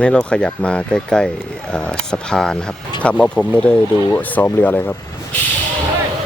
นี่เราขยับมาใกล้ๆสะพานครับทำเอาผมไม่ได้ดูซ้อมเรือเลยครับ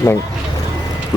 แม่ง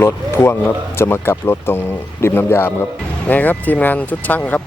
รถพ่วงครับจะมากลับรถตรงริมน้ำยามครับนี่ครับทีมงานชุดช่างครับ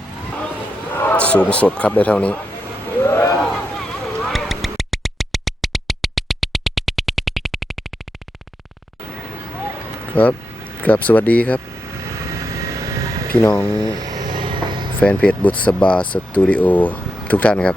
สูงสุดครับได้เท่านี้ครับกับสวัสดีครับ พี่น้องแฟนเพจบุษบาสตูดิโอ ทุกท่านครับ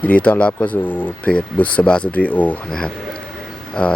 ยินดีต้อนรับเข้าสู่เพจบุษบาสตูดิโอนะครับ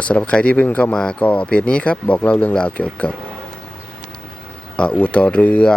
สำหรับใครที่เพิ่งเข้ามาก็เพจนี้ครับบอกเล่าเรื่องราวเกี่ยวกับอู่ต่อเรือ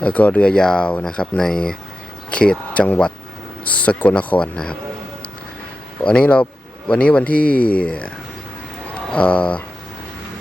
แล้วก็เรือยาวนะครับในเขตจังหวัดสกลนครนะครับวันนี้เราวันนี้วันที่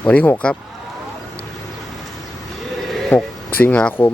วันที่6ครับ 6 สิงหาคม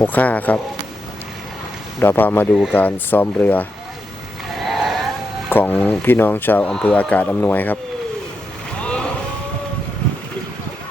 65 ครับ เราพามาดูการซ้อมเรือ ของพี่น้องชาวอำเภออากาศอำนวยครับ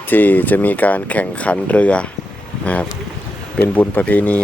ที่จะมีการแข่งขันเรือนะครับเป็นบุญประเพณี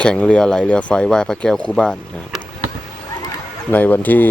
แข่งเรือไหลเรือไฟไหว้พระแก้วคู่บ้านนะครับในวันที่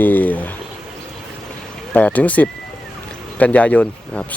8ถึง10 กันยายนนะครับ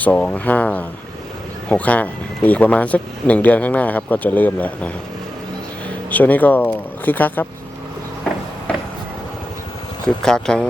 2565 อีกประมาณสัก1เดือนข้างหน้าครับ ก็จะเริ่มแล้วนะครับช่วงนี้ก็คึกคักครับคึกคักทั้ง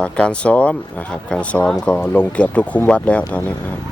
าการซ้อมนะครับ การซ้อมก็ลงเกือบทุกคุ้มวัดแล้วตอนนี้นะครับ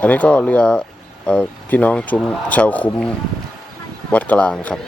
อันนี้ก็เรืออพี่น้องชุมชาวคุ้มวัดกลางครับ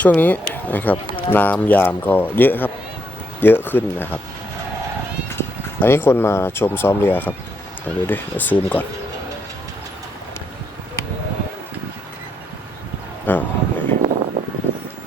ช่วงนี้นะครับ น้ำยามก็เยอะครับ เยอะขึ้นนะครับ อันนี้คนมาชมซ้อมเรือครับเดี๋ยวดูดิซูมก่อนอ่า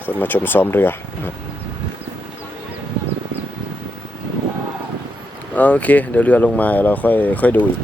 คนมาชมซ้อมเรือครับโอเค เดี๋ยวเรือลงมาเราค่อยค่อยดูอีก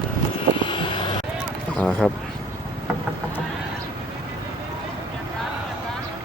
อ่าครับ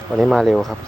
วันนี้มาเร็วครับ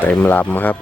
เต็มลำครับ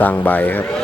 ตั้งใบครับ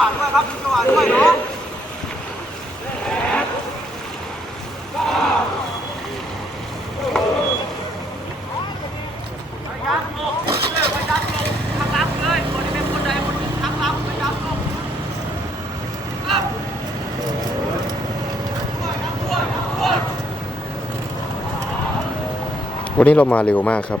วันนี้เรามาเร็วมากครับ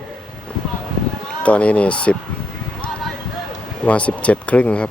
ตอนนี้นี่สิบมาสิบเจ็ดครึ่งครับ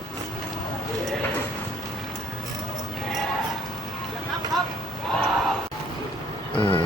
อืม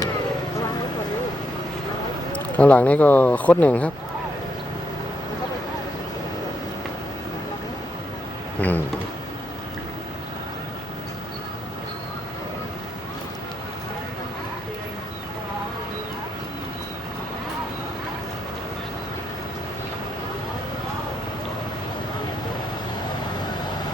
ข้างหลังนี่ก็โคตรหนึ่งครับ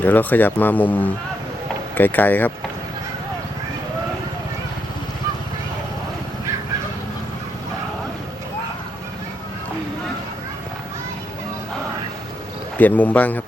เดี๋ยวเราขยับมามุมไกลๆครับ เปลี่ยนมุมบ้างครับ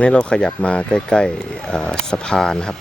นี่เราขยับมาใกล้ๆสะพานครับ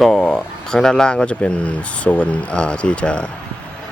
ก็ข้างด้านล่างก็จะเป็นโซนที่จะ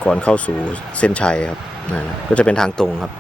ก่อนเข้าสู่เส้นชัยครับก็จะเป็นทางตรงครับ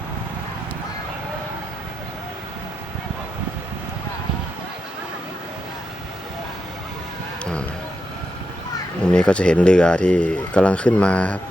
นี้ก็จะเห็นเรือที่กำลังขึ้นมาครับ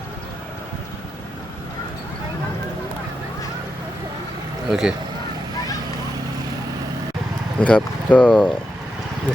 โอเคนะครับ ก็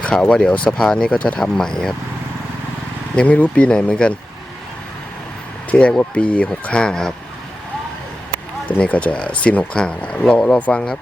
ข่าวว่าเดี๋ยวสะพานนี้ก็จะทำใหม่ครับ ยังไม่รู้ปีไหนเหมือนกัน ที่แรกว่าปี65ครับแต่นี่ก็จะสิ้น65แล้วรอรอฟังครับ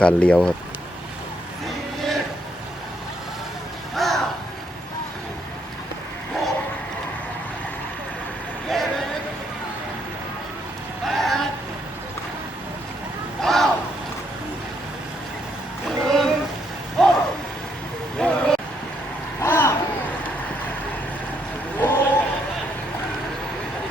การเลี้ยวครับ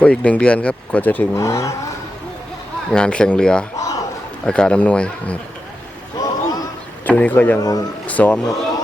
ก็อีกหนึ่งเดือนครับกว่าจะถึงงานแข่งเรือ อากาศอำนวยนะครับช่วงนี้ก็ยังคงซ้อมครับ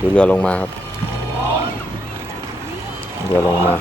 ดูเรือลงมาครับ เรือลงมา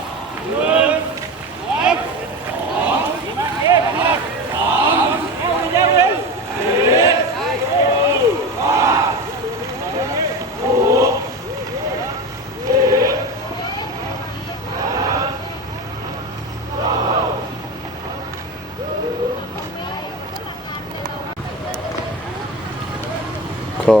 ก็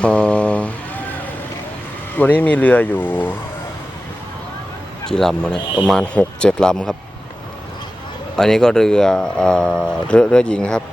เอ่อวันนี้มีเรืออยู่ กี่ ลำวะประมาณหกเจ็ดลำครับ อันนี้ก็เรือเอเรือเรือยิงครับ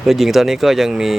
เรือยิงตอนนี้ก็ยังมี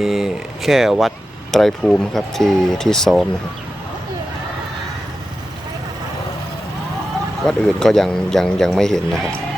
แค่วัดไตรภูมิครับที่ที่ซ้อมนะครับวัดอื่นก็ยังยังยังไม่เห็นนะครับ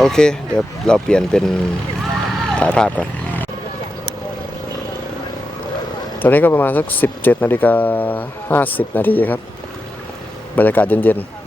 โอเค เดี๋ยวเราเปลี่ยนเป็นถ่ายภาพก่อน ตอนนี้ก็ประมาณสัก 17นาฬิกา50นาทีครับ บรรยากาศเย็นๆ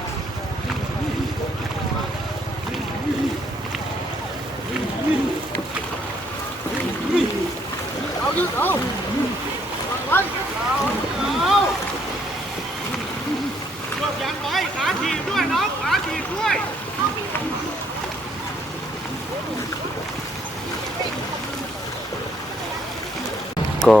ก็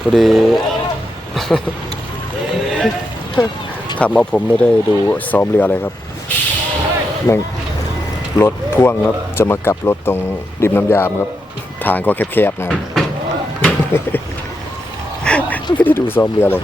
พอดี ทำเอาผมไม่ได้ดูซ้อมเรือเลยครับ แม่งรถพ่วงครับ จะมากลับรถตรงริมน้ำยามครับ ทางก็แคบๆนะครับ ไม่ได้ดูซ้อมเรือเลย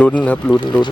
ลุ้นครับลุ้นลุ้น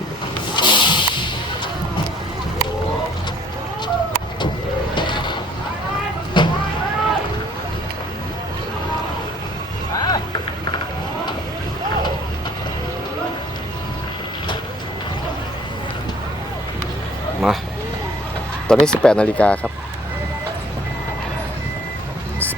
ตอนนี้ 18นาฬิกาครับ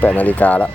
18นาฬิกาแล้ว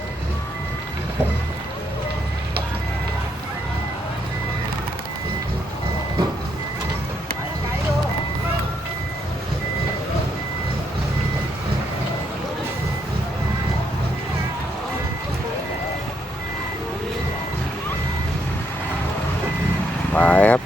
ไปครับ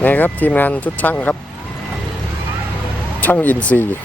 นนี่ครับทีมงานชุดช่างครับ ช่างอินซีย์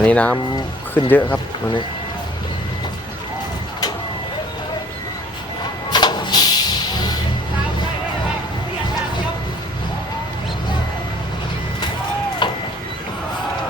อนนี้น้ำขึ้นเยอะครับตอนนี้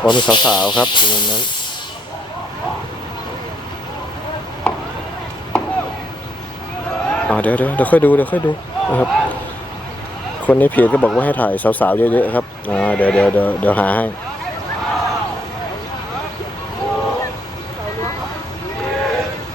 พอมีสาวๆครับตรงนั้นอ่าเดี๋ยวเดี๋ยวเดี๋ยวค่อยดูเดี๋ยวค่อยดูนะครับคนในเพจก็บอกว่าให้ถ่ายสาวๆเยอะๆครับอ่าเดี๋ยวเดี๋ยวเดี๋ยวเดี๋ยวหาให้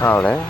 เอาแล้ว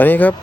อันนี้ครับ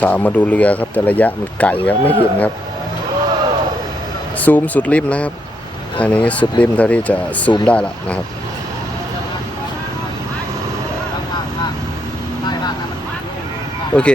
สาวๆมาดูเรือครับแต่ระยะมันไกลครับไม่เห็นครับ ซูมสุดริมนะครับ อันนี้สุดริมเท่าที่จะซูมได้ละนะครับโอเค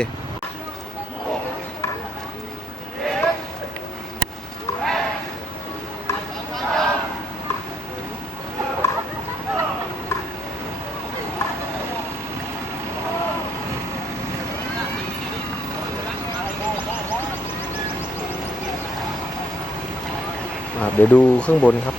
เดี๋ยวดูข้างบนครับ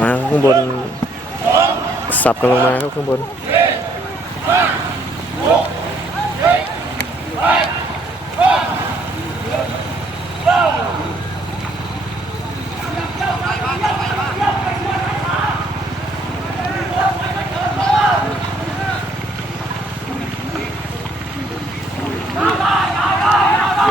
มาข้างบน สับกันลงมาครับข้างบน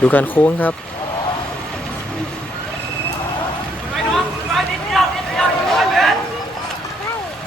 ดูการโค้งครับ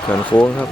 การโค้งครับ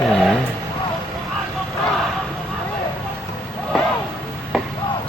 อืม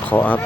ขอครับ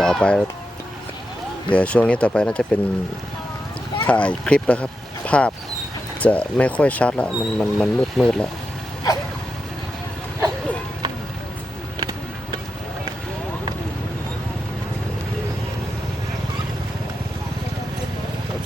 ต่ อไป เดี๋ยวช่วงนี้ต่อไปน่าจะเป็นถ่ายคลิปแล้วครับ ภาพจะไม่ค่อยชัดละมันมันมันมืดมืดแล้ว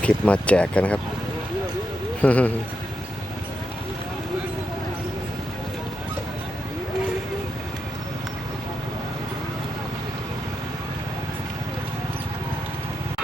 คลิปมาแจกกันครับ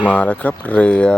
มาแล้วครับเรือ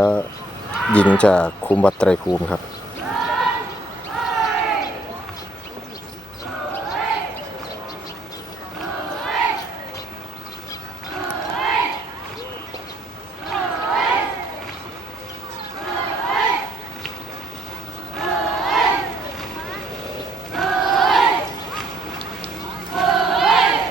ยิงจากคุมวัดไตรภูมิครับ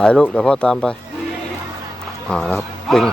ไปลูกเดี๋ยวพ่อตามไปอ่านะครับดึง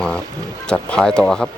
มาจัดพายต่อครับ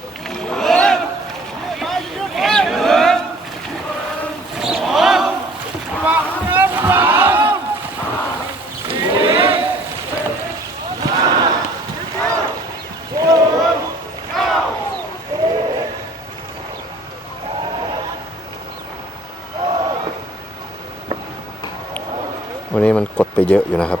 วันนี้มันกดไป เยอะอยู่นะครับ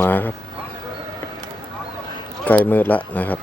มาครับ ใกล้มืดแล้วนะครับ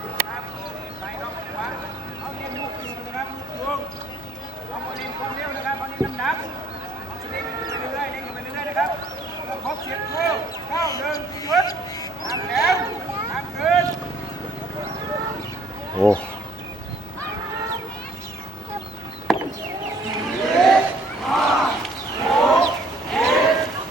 ครบสิบคู่เก้าหนึ่งหยุดทำแล้วทำคืน โอ้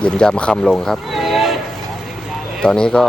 เย็นยามค่ำลงครับ ตอนนี้ก็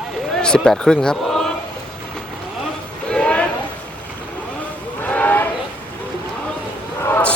18 ครึ่งครับ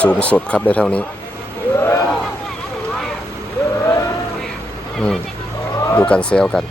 สูงสุดครับได้เท่านี้ อืม ดูกันเซลกัน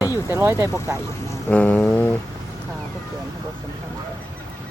ที่อยู่แต่ร้อยได้ปกไก่ อืม ค่ะก็เกินรถสำคัญ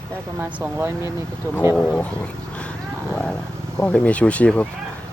ได้ ประมาณ 200 เมตรนี่ก็จมโอ้แม่โหว่าละก็ไม่มีชูชีพครับ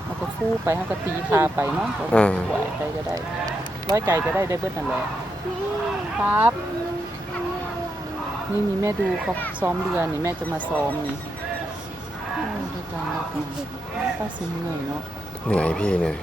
แล้วก็ฟู่ไปเขาก็ตีคาไปเนาะก็อืมไหวใจก็ได้ ร้อยไก่ก็ได้ได้เบิดนั่นแหละครับ นี่มีแม่ดูเขาซ้อมเรือนี่แม่จะมาซ้อมนี่โอ้ได้การรับงานป้าสิเหนื่อยเนาะเหนื่อยพี่เหนื่อย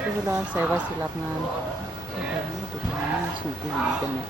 ที่เวลาใส่ว่าสิรับงานโอ้โหดูทางนี่สูบบุหรี่กันเนี่ย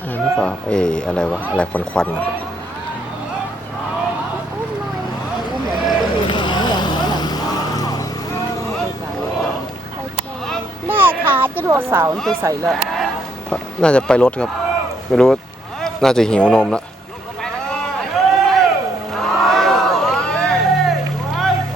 อันนั้นหรือเปล่าเอ้อะไรวะ อะไรควันควันๆอะแม่ขาจะหล่ก็นสาวมันไปใส่แล้วน่าจะไปรถครับ ไม่รู้ น่าจะหิวนมแล้ว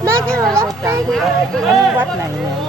แม่จะหล่นแล้วแม่อันนี้วัดไหนเนี่ยเอ่อ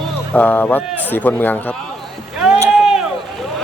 วัดศรีพลเมืองครับ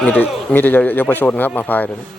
มีแต่มีแต่เยาวชนครับมาพายเดี๋ยวนี้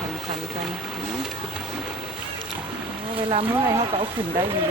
สำคัญกันอ๋อเวลาเมื่อยเขาก็เอาขึ้นได้อยู่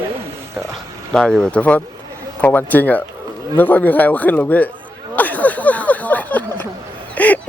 เออได้อยู่แต่พอพอวันจริงอะไม่ค่อยมีใครเอาขึ้นหรอกพี่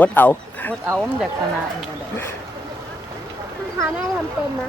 วัดเอาวดเอามันจากคณะอีกนั่นแหละพาแม่ทำเป็นนะ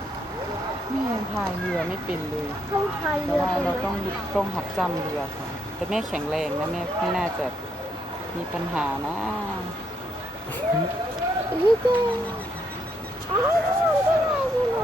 แม่พายเรือไม่เป็นเลยต้องพายเพเรืราะอว่าเป็นเราต้องต้องหัดจำเรือค่ะ แต่แม่แข็งแรงนะแม่ไม่น่าจะมีปัญหานะพี่เจ้อ้าวทำได้ไงพี่หนู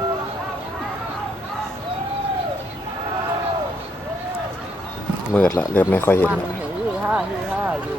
มืดละเริ่มไม่ค่อยเห็นมันละเฮ้ยฮ่าเฮ้ยฮ่าอยู่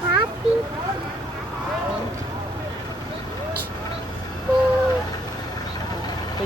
พาพี่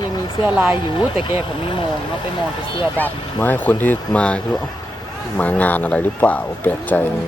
ยังมีเสื้อลายอยู่ แต่แกผมไม่มองเราไปมองแต่เสื้อดำไม่คนที่มาก็รู้เอ้ามางานอะไรหรือเปล่าแปลกใจไง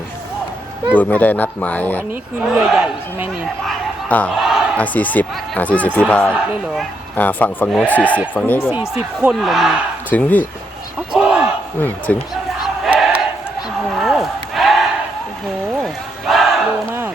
โดยไม่ได้นัดหมายไงอันนี้คือเรือใหญ่ใช่ไหมนี่อ่าอ่าสี่สิบอ่าสี่สิบพี่พายเลยเหรออ่าฝั่งฝั่งนู้นสี่สิบฝั่งนี้ก็สี่สิบคนเหรอนี่ถึงพี่อ๋อจริงอืมถึงโอ้โหโอ้โหโลมาก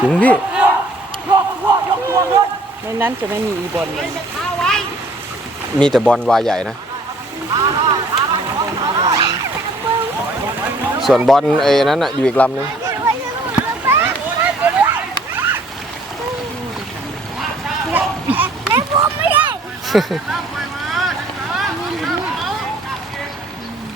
ถึงเหรอถึงพี่ในนั้นจะไม่มีอีบอลเลยมีแต่บอลวายใหญ่นะ ส่วนบอลเอนั้นอะอยู่อีกลำนึงแม่ผมไม่ได้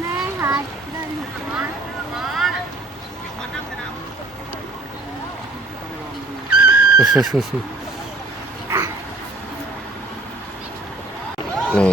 แม่ค่ะเดินมา นี่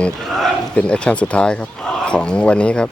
เป็นแอคชั่นสุดท้ายครับ ของวันนี้ครับ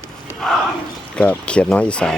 กับเขียดน้อยอีสาน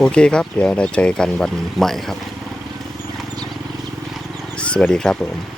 โอเคครับ เดี๋ยวได้เจอกันวันใหม่ครับ สวัสดีครับผม